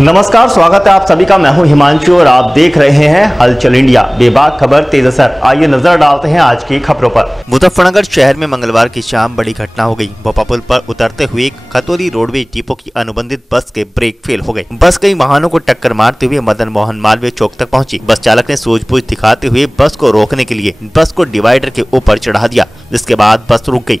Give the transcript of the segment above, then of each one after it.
नमस्कार, स्वागत है आप सभी का। मैं हूँ हिमांशु और आप देख रहे हैं हलचल इंडिया। बेबाक खबर, तेज असर आइए नज़र डालते हैं आज की खबरों पर। मुजफ्फरनगर शहर में मंगलवार की शाम बड़ी घटना हो गई। भोपा पुल पर उतरते हुए खतौली रोडवेज़ डिपो की अनुबंधित बस के ब्रेक फेल हो गए। बस कई वाहनों को टक्कर मारते हुए मदन मोहन मालवीय चौक तक पहुँची। बस चालक ने सूझबूझ दिखाते हुए बस को रोकने के लिए बस को डिवाइडर के ऊपर चढ़ा दिया, जिसके बाद बस रुक गई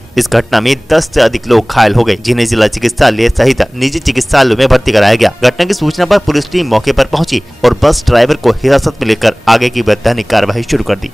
इस घटना में दस ऐसी अधिक लोग घायल हो गए, जिन्हें जिला चिकित्सालय सहित निजी चिकित्सालय में भर्ती कराया गया। घटना की सूचना पर पुलिस टीम मौके पर पहुँची और बस ड्राइवर को हिरासत में लेकर आगे की वैधानिक कार्यवाही शुरू कर दी।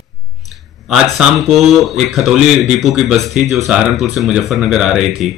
आज शाम को एक खतौली डिपो की बस थी जो सहारनपुर से मुजफ्फरनगर आ रही थी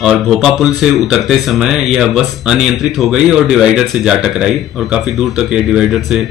और भोपा पुल से उतरते समय यह बस अनियंत्रित हो गई और डिवाइडर से जा टकराई और काफ़ी दूर तक ये डिवाइडर से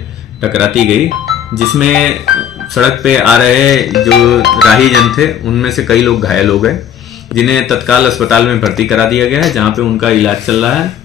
टकराती गई, जिसमें सड़क पे आ रहे जो राही जन थे, उनमें से कई लोग घायल हो गए, जिन्हें तत्काल अस्पताल में भर्ती करा दिया गया है, जहाँ पे उनका इलाज चल रहा है।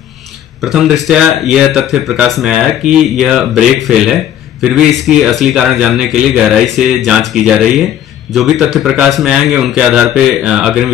प्रथम दृष्टया यह तथ्य प्रकाश में आया कि यह ब्रेक फेल है। फिर भी इसकी असली कारण जानने के लिए गहराई से जाँच की जा रही है। जो भी तथ्य प्रकाश में आएँगे, उनके आधार पर अग्रिम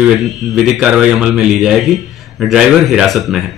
विधिक कार्रवाई अमल में ली जाएगी। ड्राइवर हिरासत में है।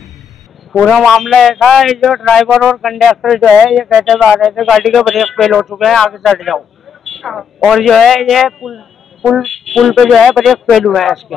पूरा मामला ऐसा है, जो ड्राइवर और कंडक्टर जो है, ये कहते हुए आ रहे थे, गाड़ी के ब्रेक फेल हो चुके हैं, आगे चढ़ जाओ। और जो है, ये पुल पुल पुल पे जो है ब्रेक फेल हुए हैं इसके।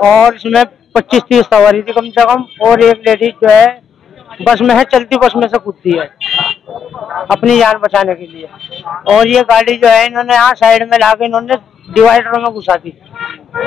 और इसमें पच्चीस तीस सवारी थी कम से कम और एक लेडीज़ जो है बस में है चलती बस में से कूदती है अपनी जान बचाने के लिए। और ये गाड़ी जो है इन्होंने यहाँ साइड में ला के इन्होंने डिवाइडर में घुसा दी।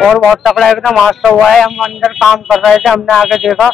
और बहुत तकड़ा एकदम हादसा हुआ है हम अंदर काम कर रहे थे हमने आके देखा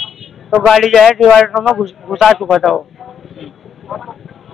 तो गाड़ी जो है डिवाइडर में घुसा चुका था वो।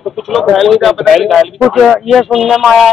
तो कुछ लोग घायल कुछ ये सुनने में आया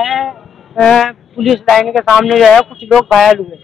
है पुलिस लाइन के सामने जो है कुछ लोग घायल हुए।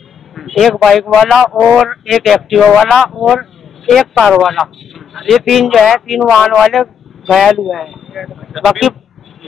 एक बाइक वाला और एक एक्टिवा वाला और एक कार वाला। ये तीन जो है तीन वाहन वाले घायल हुए हैं। बाकी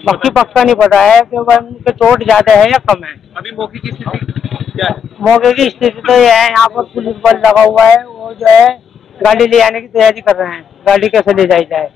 बाकी पक्का नहीं पता है कि उनके चोट ज़्यादा है या कम है। अभी मौके की स्थिति क्या है? मौके की स्थिति तो ये है यहाँ पर पुलिस बल लगा हुआ है वो जो है गाड़ी ले आने की तैयारी कर रहे हैं। गाड़ी कैसे ले जाई जाए?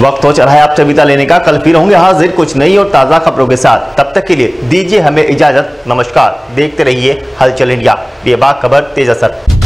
वक्त हो चला है आपसे विदा लेने का। कल फिर होंगे हाजिर, कुछ नई और ताज़ा खबरों के साथ। तब तक के लिए दीजिए हमें इजाज़त। नमस्कार, देखते रहिए हलचल इंडिया। बेबाक खबर तेज असर।